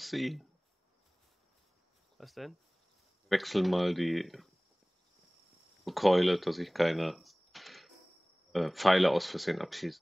Upsi. Was denn? Wechsel mal die Keule, dass ich keine äh, Pfeile aus Versehen abschieße.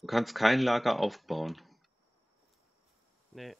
Du kannst kein Lager aufbauen. Nee.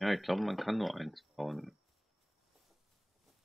Ja, ich glaube, man kann nur eins bauen.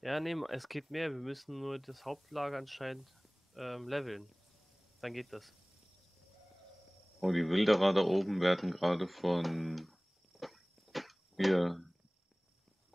Ja, nee, es geht mehr. Wir müssen nur das Hauptlager anscheinend ähm, leveln. Dann geht das. Oh, die Wilderer da oben werden gerade von hier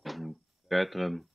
von Bertram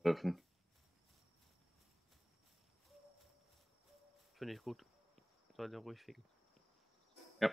treffen. Finde ich gut. Soll der ruhig ficken. Ja.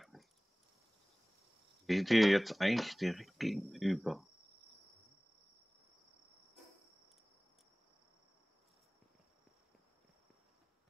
Steht dir jetzt eigentlich direkt gegenüber.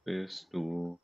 Bist du.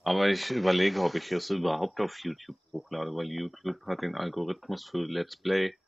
Aber ich überlege, ob ich es überhaupt auf YouTube hochlade, weil YouTube hat den Algorithmus für Let's Play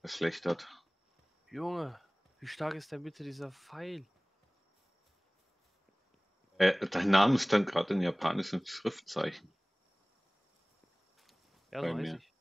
verschlechtert. Junge, wie stark ist denn bitte dieser Pfeil? Äh, dein Name stand gerade in japanischen Schriftzeichen. Ja, so heiß mir. ich.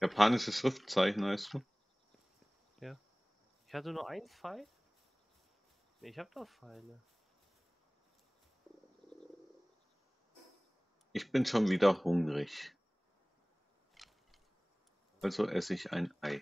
Japanische Schriftzeichen heißt du? Hatte nur einen Pfeil? Nee, ich hab doch Pfeile. Ich bin schon wieder hungrig. Also esse ich ein Ei.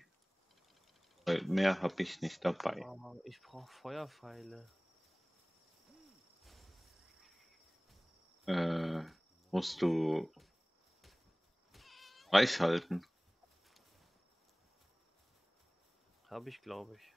Weil mehr habe ich nicht dabei. Oh, ich brauche Feuerpfeile. Äh, musst du freischalten. Habe ich, glaube ich.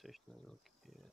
Technologie.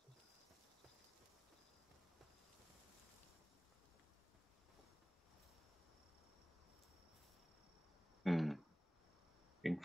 Hm. Gegen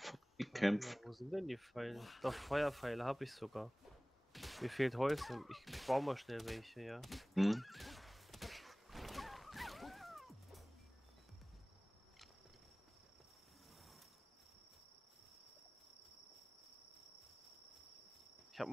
Wo sind denn die Pfeile? Doch, Feuerpfeile habe ich sogar. Mir fehlt Holz. und Ich, ich baue mal schnell welche, ja. Hm?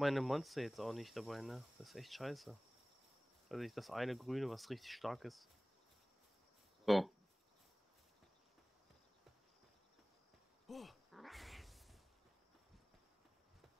Meine Monster jetzt auch nicht dabei, ne? Das ist echt scheiße. Also ich das eine grüne, was richtig stark ist. So.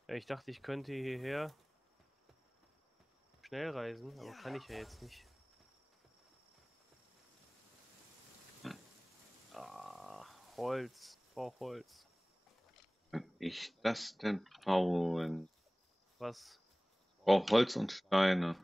Ja, ich dachte, ich könnte hierher schnell reisen, aber kann ich ja jetzt nicht. Ah, Holz. Ich brauch Holz. Kann ich das denn bauen? Was? Ich brauche Holz und Steine.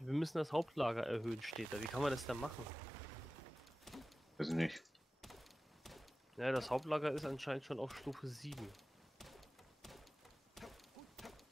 Wir müssen das Hauptlager erhöhen, steht da. Wie kann man das denn machen? Weiß nicht. Ja, das Hauptlager ist anscheinend schon auf Stufe 7.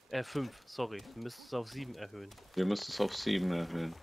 Äh, 5, sorry. Wir müssen es auf 7 erhöhen. Wir müssen es auf 7 erhöhen.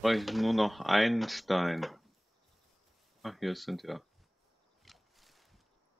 Brauche ich nur noch einen Stein. Ach, hier sind ja.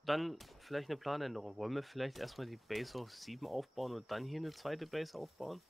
Dann vielleicht eine Planänderung. Wollen wir vielleicht erstmal die Base auf 7 aufbauen und dann hier eine zweite Base aufbauen?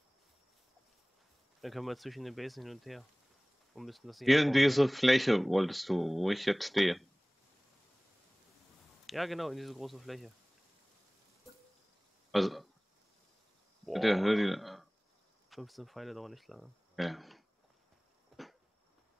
Dann können wir zwischen den Basen hin und her. Und müssen das Hier in diese Fläche wolltest du, wo ich jetzt stehe. Ja, genau, in diese große Fläche. Also, Boah, der Höhe. 15 Pfeile dauern nicht lange. Ja.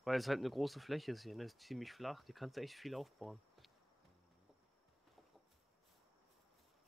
Weil es halt eine große Fläche ist hier, ne? Ist ziemlich flach, die kannst du echt viel aufbauen.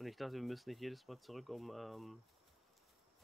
Und ich dachte, wir müssen nicht jedes Mal zurück, um ähm,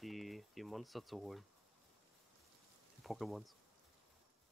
die, die Monster zu holen. Die Pokémons.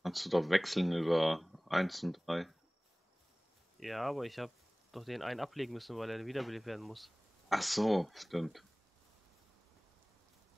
Kannst du doch wechseln über 1 und 3. Ja, aber ich habe doch den einen ablegen müssen, weil er wiederbelebt werden muss. Ach so, stimmt.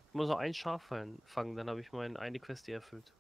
Ich muss noch ein Schaf fallen- fangen, dann habe ich meine eine Quest hier erfüllt.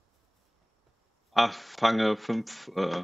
Ach, fange 5. Äh,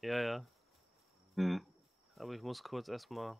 Ja, ja. hm. Aber ich muss kurz erstmal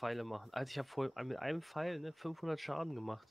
Pfeile machen. Alter, ich habe voll mit einem Pfeil ne, 500 Schaden gemacht.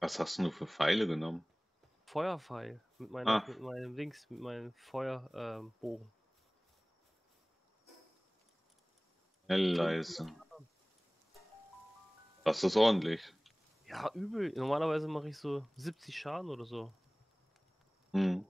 Was hast du für Pfeile genommen? Feuerpfeil. Mit, meiner, Ah. mit meinem Dings, mit meinem Feuerbogen. Ähm, leise. Das ist ordentlich. ja, übel. Normalerweise mache ich so 70 Schaden oder so. Hm.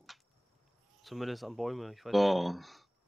Zumindest an Bäume. Ich weiß So, nicht,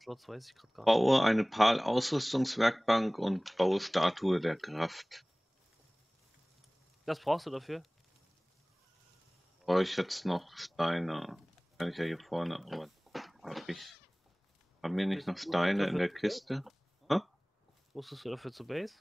Slots weiß ich gerade gar nicht. baue eine PAL-Ausrüstungswerkbank und baue Statue der Kraft. Das brauchst du dafür? Brauche ich jetzt noch Steine? Kann ich ja hier vorne, aber hab ich. Haben wir nicht noch Steine in der Kiste? Musstest du dafür zur Base?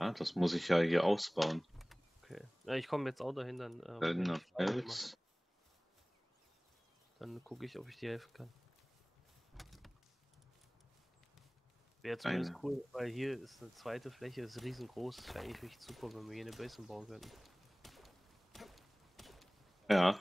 Ja, das muss ich ja hier ausbauen. Okay. Ja, ich komme jetzt auch dahin, dann. Fels. Dann gucke ich, ob ich dir helfen kann. Wäre zumindest Eine. cool, weil hier ist eine zweite Fläche, ist riesengroß. Das wäre eigentlich richtig super, wenn wir hier eine Base bauen könnten. Ja.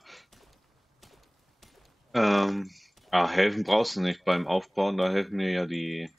Ähm, ah, helfen brauchst du nicht beim Aufbauen, da helfen mir ja die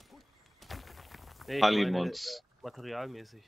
Nee, meine, Halimons. äh, materialmäßig.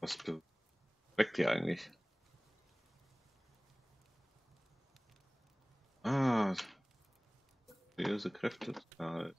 Was bewegt die eigentlich? Ah, seriöse Kräfte. Da.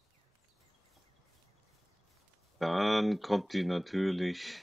Dann kommt die natürlich.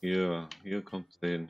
Hier, hier kommt sie hin.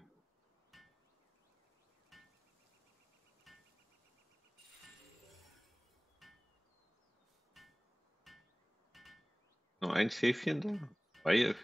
Nur ein Schäfchen da? Zwei.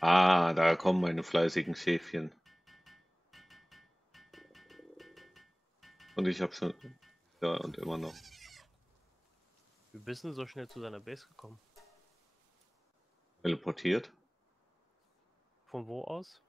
Ah, da kommen meine fleißigen Schäfchen. Und ich habe schon. Ja, und immer noch. Wie bist du so schnell zu deiner Base gekommen? Teleportiert. Von wo aus?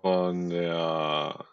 Von der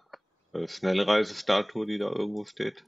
äh, Schnellreisestatue, die da irgendwo steht.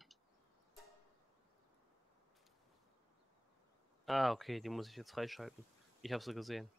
Ah, okay, die muss ich jetzt freischalten. Ich habe sie gesehen.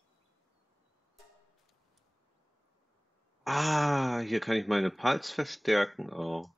Ah, hier kann ich meine Pals verstärken. Oh.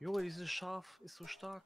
Junge, dieses Schaf ist so stark.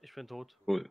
Ich bin tot. Cool.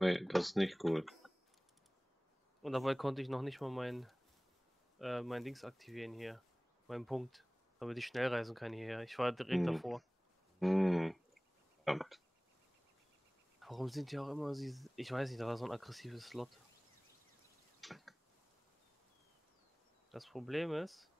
Nee, das ist nicht cool. Und dabei konnte ich noch nicht mal mein, äh, mein Dings aktivieren hier. Mein Punkt. Damit ich schnell reisen kann hierher. Ich war direkt Hm. davor. Hm. Verdammt. Warum sind die auch immer sie. Ich weiß nicht, da war so ein aggressives Slot. Das Problem ist,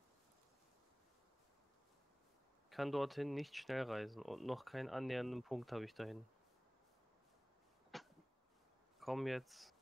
ich kann dorthin nicht schnell reisen und noch keinen annähernden Punkt habe ich dahin. Komm jetzt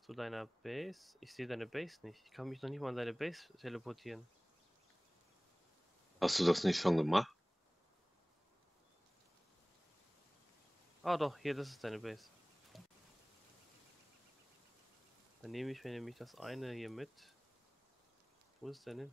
zu deiner Base. Ich sehe deine Base nicht. Ich kann mich noch nicht mal an deine Base teleportieren. Hast du das nicht schon gemacht? Ah doch, hier, das ist deine Base. Dann nehme ich mir nämlich das eine hier mit. Wo ist der denn?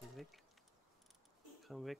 Komm weg. Komm weg.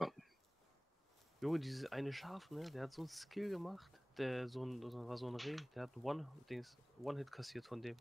Junge, dieses eine Schaf, ne? Der hat so einen Skill gemacht. Der so ein, so, war so ein Reh. Der hat One, Dings, One-Hit kassiert von dem.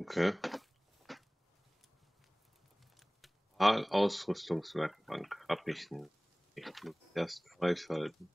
Okay. Ausrüstungswerkbank habe ich nicht. Ich muss erst freischalten.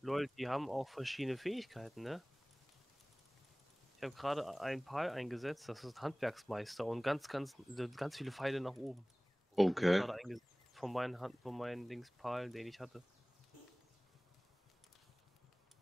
Lol, die haben auch verschiedene Fähigkeiten, ne? Ich habe gerade einen Pal eingesetzt, das ist Handwerksmeister und ganz, ganz, ganz viele Pfeile nach oben. Okay. eingesetzt von meinen Hand, von meinen Dings Pal, den ich hatte.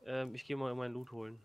Ähm, ich gehe mal in meinen Loot holen.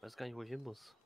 Weiß gar nicht, wo ich hin muss.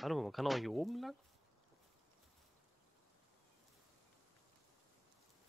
Warte mal, man kann auch hier oben lang?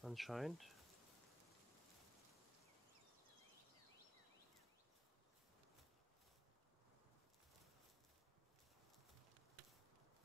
Anscheinend.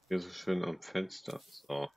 Hier so schön am Fenster. So.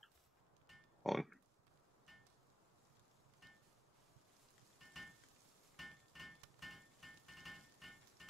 Und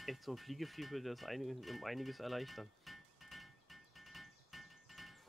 echt so ein Fliegevieh würde das einig, um einiges erleichtern.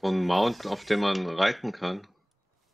So ein Mount, auf dem man reiten kann.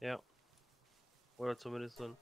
Ja. Oder zumindest so ein,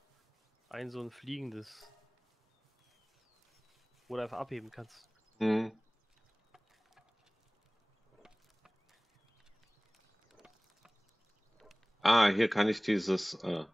ein so ein fliegendes. Wo du einfach abheben kannst. Hm. Ah, hier kann ich dieses äh,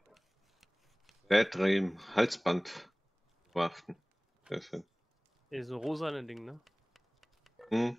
Drehdream Halsband craften. Sehr schön. Ey, so rosane Ding, ne? Hm.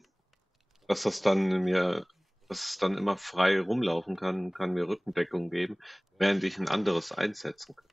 Dass das dann mir, dass es dann immer frei rumlaufen kann, kann mir Rückendeckung geben, während ich ein anderes einsetzen kann.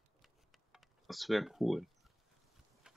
Das wäre cool.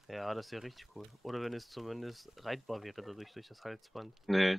Ja, das wäre richtig cool. Oder wenn es zumindest reitbar wäre dadurch, durch das Halsband. Nee,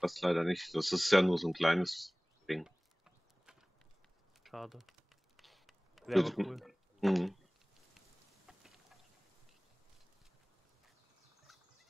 das leider nicht. Das ist ja nur so ein kleines Ding. Schade. Wäre aber cool. Hm.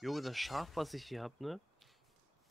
Junge, das Schaf, was ich hier hab, ne?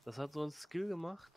Das hat so ein Skill gemacht.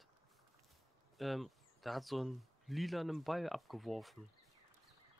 Ähm, der hat so einen lilanen Ball abgeworfen.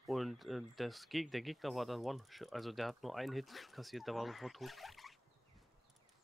Und äh, das Geg der Gegner war dann One. Also der hat nur einen Hit kassiert, der war sofort tot.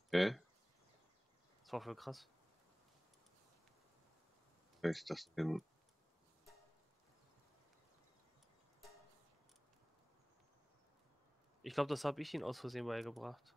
Okay. Das war voll krass. Kann ich das denn? Ich glaube, das habe ich ihn aus Versehen beigebracht.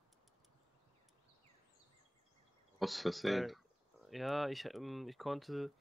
Aus Versehen. Weil, ja, ich, ähm, ich konnte.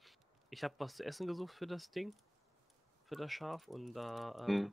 Ich habe was zu essen gesucht für das Ding. Für das Schaf. Und da ähm, Hm.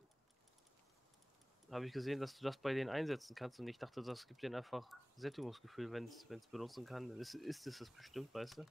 habe ich gesehen, dass du das bei denen einsetzen kannst. Und ich dachte, das gibt denen einfach Sättigungsgefühl, wenn es benutzen kann. Dann ist, ist es das bestimmt, weißt du?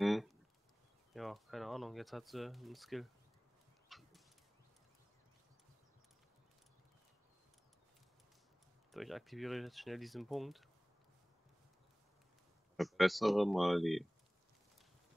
Hm. Ja, keine Ahnung. Jetzt hat sie einen Skill. So, ich aktiviere jetzt schnell diesen Punkt. Verbessere mal die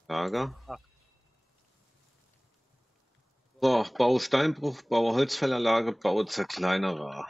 Lager. Ah. So, baue Steinbruch, baue Holzfällerlage, baue Zerkleinerer.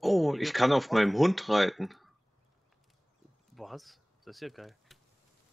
Oh, ich kann auf meinem Hund reiten. Was? Das ist ja geil.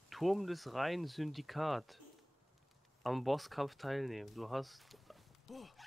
Turm des Rhein Syndikat. Am Bosskampf teilnehmen. Du hast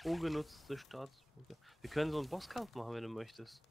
ungenutzte Staatspunkte. Wir können so einen Bosskampf machen, wenn du möchtest.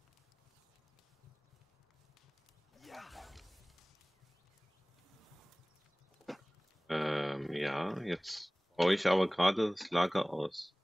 Ähm, ja, jetzt baue ich aber gerade das Lager aus.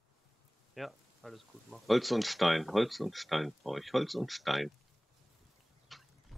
Ja, alles gut machen. Holz und Stein, Holz und Stein brauche ich. Holz und Stein.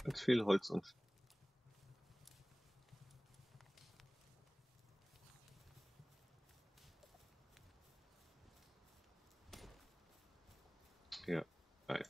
Ganz viel Holz und Stein. Ja, nein.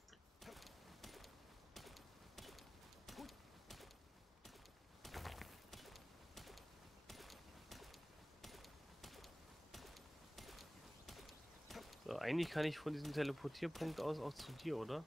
So, eigentlich kann ich von diesem Teleportierpunkt aus auch zu dir, oder?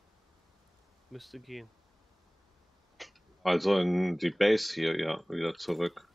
Müsste gehen. Also in die Base hier, ja, wieder zurück.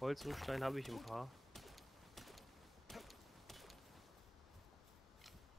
Holz und Stein habe ich ein paar.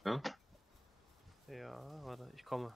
Ja? Ja, warte, ich komme.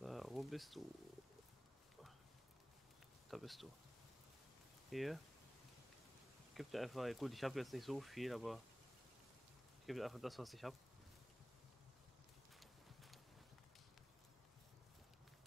So, wo bist du? Da bist du. Hier. Gib dir einfach, gut, ich habe jetzt nicht so viel, aber gebe einfach das, was ich habe.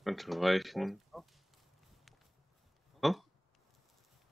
Könnte reichen. Was brauchst? Hm?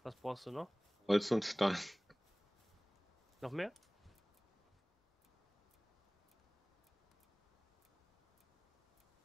Was brauchst du noch? Holz und Stein. Noch mehr?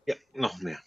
Ja, noch mehr.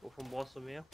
Wovon brauchst du mehr?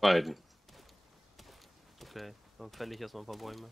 Beiden. Okay, dann fälle ich erstmal ein paar Bäume.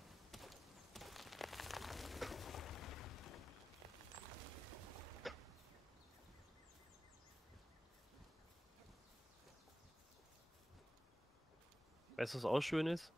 Weißt du, was auch schön ist?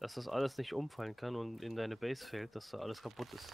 Dass das alles nicht umfallen kann und in deine Base fällt, dass da alles kaputt ist.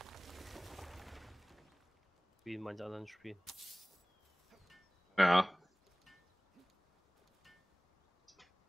Wie in manchen anderen Spielen. Ja.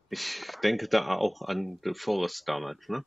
Ich denke da auch an The Forest damals, ne?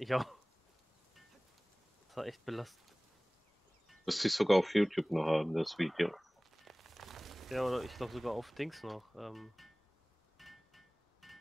Ich auch. Das war echt belastend. Müsste ich sogar auf YouTube noch haben, das Video. Ja, oder ich glaube sogar auf Dings noch. Ähm,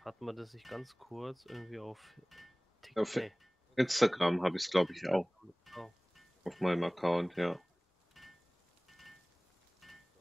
hatten wir das nicht ganz kurz irgendwie auf TikTok? Auf Instagram habe ich es, glaube ich, auch. Oh. Auf meinem Account, ja.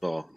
So,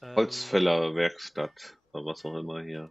Ähm, Holzfällerwerkstatt oder was auch immer hier.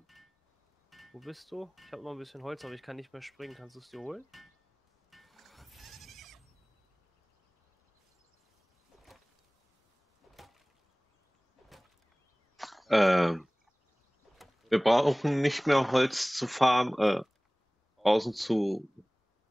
Wo bist du? Ich habe noch ein bisschen Holz, aber ich kann nicht mehr springen. Kannst du es dir holen? Äh, wir brauchen nicht mehr Holz zu farmen, äh, draußen zu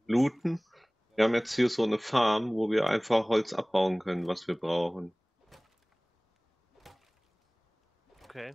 looten. Wir haben jetzt hier so eine Farm, wo wir einfach Holz abbauen können, was wir brauchen. Okay.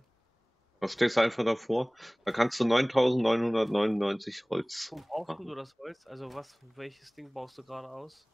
Da stehst du einfach davor. Da kannst du 9999 Holz. Wo brauchst machen. du das Holz? Also was, welches Ding baust du gerade aus?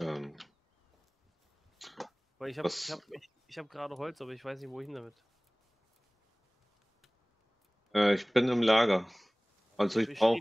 Ähm, Weil ich habe ich hab, ich, ich hab gerade Holz, aber ich weiß nicht wohin damit. äh, ich bin im Lager. Also Ich brauche.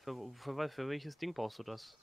Für, für, für welches Ding brauchst du das?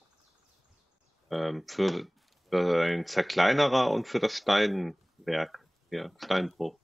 ähm, für, für ein Zerkleinerer und für das Steinwerk. Ja, Steinbruch.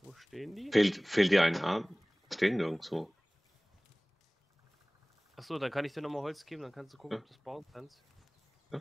Wo stehen die? Fehlt, fehlt dir ein Arm? Stehen nirgendwo. Achso, dann kann ich dir nochmal Holz geben, dann kannst du gucken, Ja. ob du es bauen kannst. Ja.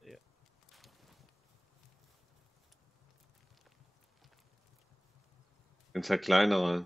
Ja. Ein Zerkleinerer.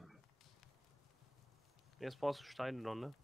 Jetzt brauchst du Steine noch, ne?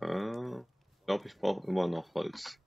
Äh, ich glaube, ich brauche immer noch Holz.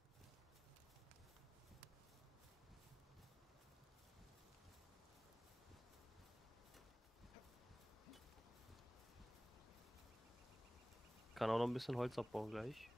Kann auch noch ein bisschen Holz abbauen gleich.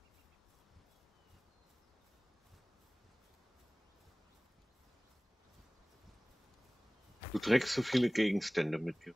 Du trägst so viele Gegenstände mit dir.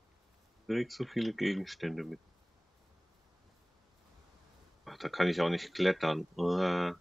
Du trägst so viele Gegenstände mit. Da kann ich auch nicht klettern. Äh.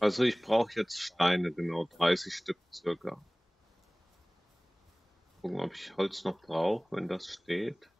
Also ich brauche jetzt Steine, genau 30 Stück circa. Gucken, ob ich Holz noch brauche, wenn das steht.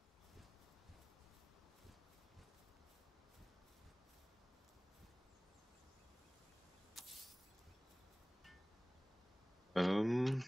Ähm.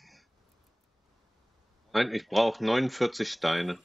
Nein, ich brauche 49 Steine.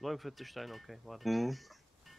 49 Steine, okay, warte. Hm.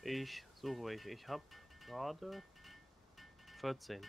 Ich suche welche. Ich habe gerade 14.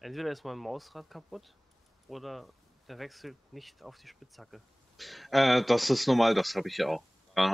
Entweder ist mein Mausrad kaputt oder der wechselt nicht auf die Spitzhacke. Äh, das ist normal, das habe ich ja auch. Da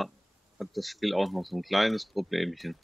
hat das Spiel auch noch so ein kleines Problemchen.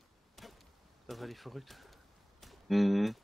Ich verrückt. Mhm.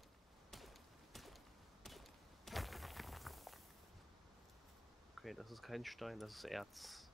Okay, das ist kein Stein, das ist Erz.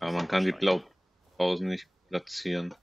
Aber man kann die Blaupausen nicht platzieren.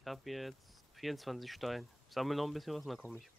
Ich habe jetzt 24 Steine. Ich sammle noch ein bisschen was und dann komme ich.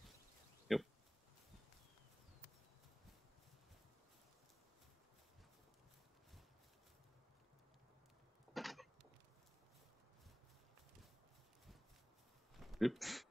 Hüpf.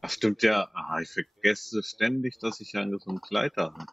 Ach stimmt ja. Ah, ich vergesse ständig, dass ich ja so einen Gleiter habe.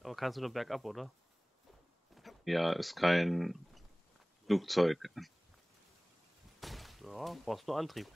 Aber kannst du nur bergab, oder? Ja, ist kein Flugzeug. Ja, brauchst nur Antrieb.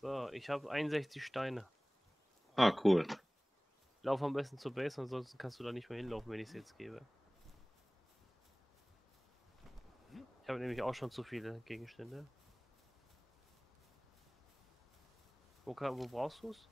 So, ich habe 61 Steine. Ah, cool. Lauf am besten zur Base, ansonsten kannst du da nicht mehr hinlaufen, wenn ich es jetzt gebe. Ich habe nämlich auch schon zu viele Gegenstände. Wo, kann, wo brauchst du es?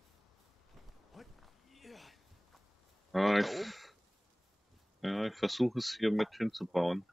Ah, ich, Da ja, ich versuche es hier mit hinzubauen.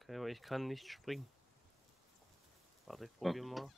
Okay, aber ich kann nicht springen. Warte, ich probiere mal.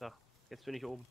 So, jetzt bin ich oben.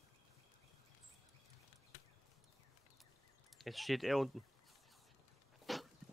Jetzt steht er unten.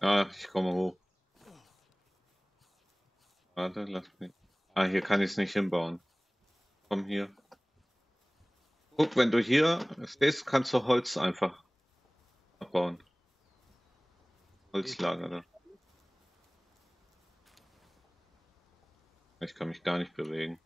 Ja, ich komme hoch. Warte, lass mich. Ah, hier kann ich es nicht hinbauen. Komm hier. Guck, wenn du hier stehst, kannst du Holz einfach abbauen. Holzlager da. Ich kann mich gar nicht bewegen.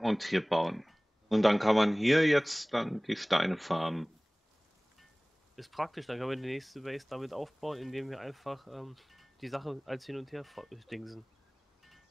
Und hier bauen. Und dann kann man hier jetzt dann die Steine farmen. Ist praktisch, dann können wir die nächste Base damit aufbauen, indem wir einfach ähm, die Sache als hin und her dingsen.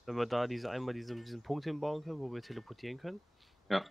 Wenn wir da diese einmal diesen, diesen Punkt hinbauen können, wo wir teleportieren können. Ja.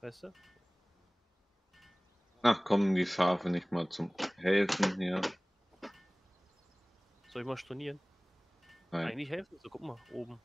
Weißt du? Ach, kommen die Schafe nicht mal zum Helfen hier. Soll ich mal stornieren? Nein. Eigentlich helfen so, guck mal, oben.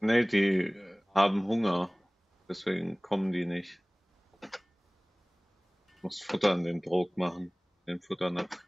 Nee, die haben Hunger. Deswegen kommen die nicht. Muss Futter an den Druck machen. Den Futternapf.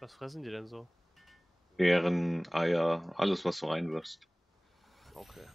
Was fressen die denn so? Beeren, Eier, alles was du reinwirfst. Okay.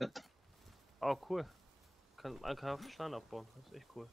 Ja. Oh, cool. Kann, man kann Stein abbauen. Das ist echt cool.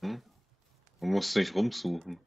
Hm? Du musst nicht rumsuchen.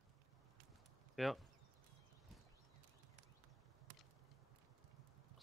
Ja.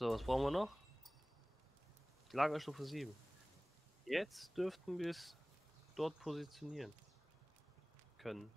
So, was brauchen wir noch? Lagerstufe 7. Jetzt dürften wir es dort positionieren können.